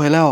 วยแล้ว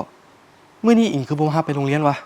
เมื่อนี้อิงคือบ่มารับไปโรงเรียนวะ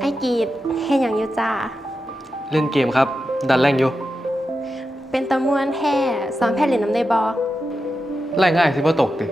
ไอ้กีดเฮ็ดหยังอยู่จ้า เล่นเกมครับ ดันแรงอยู่เป็นตะมวนแท้สอนแพทย์เล่นน้ำได้บ่แรงง่ายสิบ่ตกติ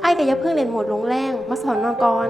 ไอ้ก็อย่าเพิ่งเล่นโหมดลงแรงมาสอนนอนก่อน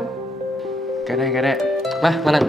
ก็ได้ก็ได้ มา มานั่ง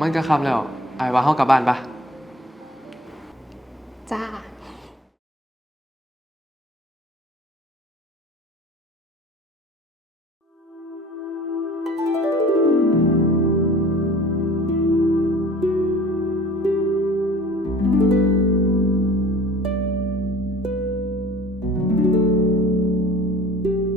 มันก็คำแล้วไอ้ว่าเฮากลับบ้านปะจ้า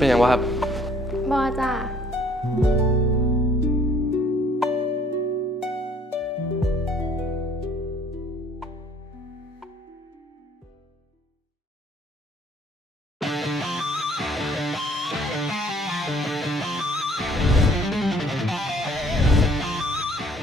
เป็นอย่างวะครับ บอจ้า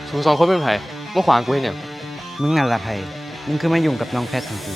สูงสองคนเป็นไผเมื่อขวางกูเห็นอย่างมึงนั่นละไผมึงคือมายุ่งกับน้องแพทย์ทันที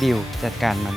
บิวจัดการมัน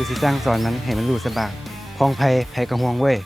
กูสิจ้างสอนมันให้มันรู้สบางพองไผไผกระห่วงเว้ย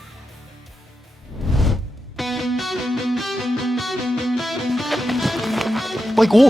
โอ้ยกู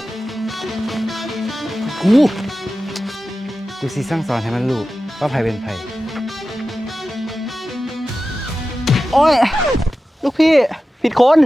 กูกูสิสั่งสอนให้มันรู้ว่าไผเป็นไผโอ้ย ลูกพี่ผิดคน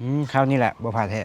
อืมคราวนี้แหละบ่พลาดแท้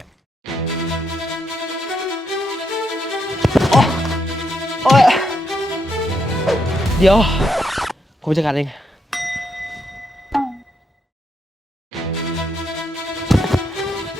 เดี๋ยว ผมจัดการเอง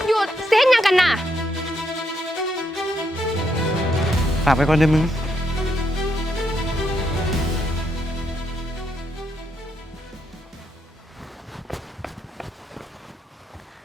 หยุดเส้นยังกันน่ะ ฝากไปก่อนเด้อมึง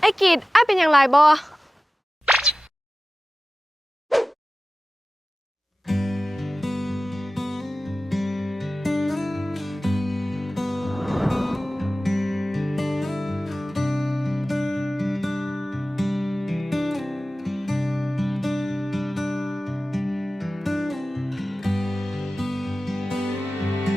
ไอ้กีดไอ้เป็นอย่างไรบอ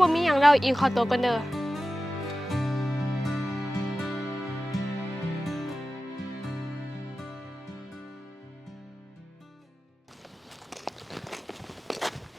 บ่มีอย่างเราอีกขอตัวกันเด้อ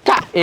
จ้ะเอ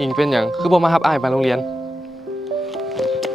อิงเป็นอย่างคือบ่มาฮับอ้ายไปโรงเรียน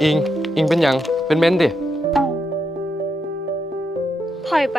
อิง อิงเป็นอย่างเป็นเม้นดิถอยไป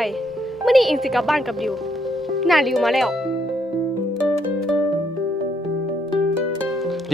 เมื่อนี้อิงสิกลับบ้านกับริวหน้าริวมาแล้ว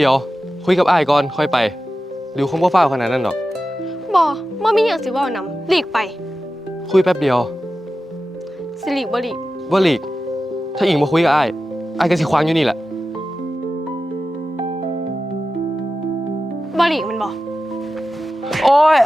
เดี๋ยว คุยกับอ้ายก่อนค่อยไปดิวคงบ่ฟ้าวขนาดนั้นหรอก บอบ่มีอย่างสิเว่านำหลีกไป คุยแป๊บเดียวสิหลีกบ่หลีกว่าหลีก ถ้าอิงมาคุยกับอ้ายอ้ายก็สิควางอยู่นี่แหละ บ่หลีกมันบอโอ้ย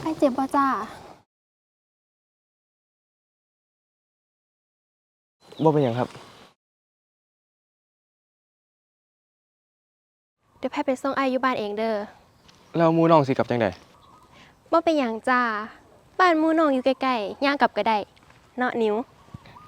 ไอ้เจ็บบ่จ้า บ่เป็นอย่างครับ เดี๋ยวแพทย์ไปส่งไอ้อยู่บ้านเองเด้อแล้วหมูน้องสิกลับจังไดบ่เป็นอย่างจ้า บ้านหมู่น้องอยู่ใกล้ๆย่างกลับก็ได้เนาะนิ้ว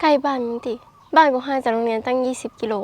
ใกล้บ้านมึงติ บ้านกูห่างจากโรงเรียนตั้ง 20 กิโล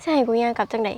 ใช่ให้กูย่างกลับจังได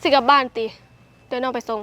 สิกลับบ้านติ เดี๋ยวน้องไปส่ง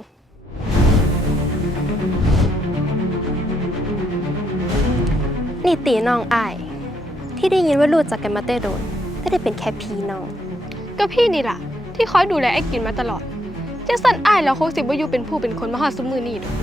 นี่ตีน้องอาย ที่ได้ยินว่ารู้จักกันมาแต่โดนไม่ได้เป็นแค่พี่น้อง ก็พี่นี่ล่ะ ที่คอยดูแลไอ้กินมาตลอดจะสั่นอ้ายแล้วคงสิบ่อยู่เป็นผู้เป็นคนมาฮอดซุมือนี่ดอก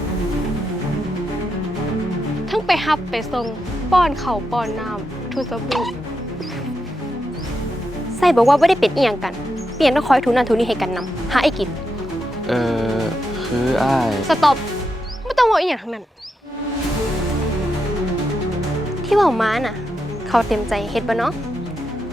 ทั้งไปฮับไปส่งป้อนเข่าวป้อนน้ำทุสบู่ใส่บอกว่าไม่ได้เป็นเอียงกัน เปลี่ยนต้องคอยทุนนันทุนนี่ให้กันนำหาไอ้กิน เออคืออ้าย สต็อปไม่ต้องว่าอีหยังทั้งนั้น ที่บอกม้าน่ะ เขาเต็มใจเฮ็ดบ่เนาะ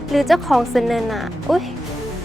หรือเจ้าของเสนอหน่ะอุ้ย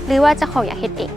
หรือว่าเจ้าของอยากเฮ็ดเอง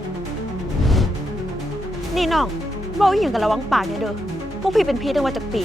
นี่น้องเว่าอหย่างกันระวังปากเนี่ยเด้อพวกพี่เป็นพี่ตั้งว่าจากปี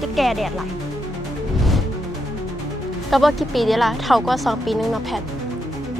จะแก่แดดไหลายก็บ่กี่ปีเดียวล่ะเท่าก็สองปีนึงเนาะแพท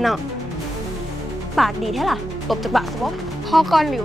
เนาะปากดีแท้ล่ะตบจากปากซะบ่พอก่อนหลิว